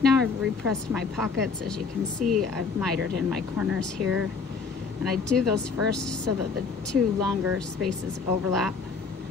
Now I've repressed my pockets. As you can see, I've mitered in my corners here. And I do those first so that the two longer spaces overlap.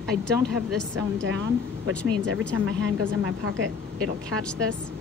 I don't have this sewn down, which means every time my hand goes in my pocket, it'll catch this.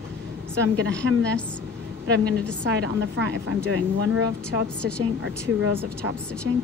So I'm gonna hem this, but I'm gonna decide on the front if I'm doing one row of top stitching or two rows of top stitching.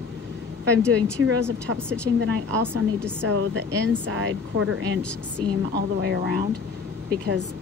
If I'm doing two rows of top stitching, then I also need to sew the inside quarter inch seam all the way around because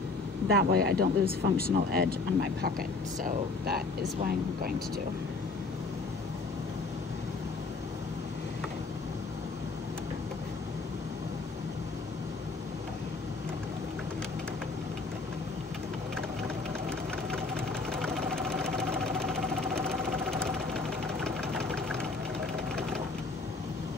that way I don't lose functional edge on my pocket. So that is what I'm going to do.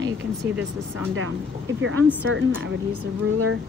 You can see this is sewn down. If you're uncertain, I would use a ruler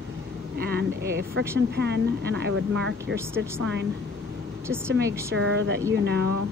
and a friction pen and I would mark your stitch line just to make sure that you know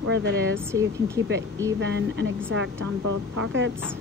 where that is so you can keep it even and exact on both pockets.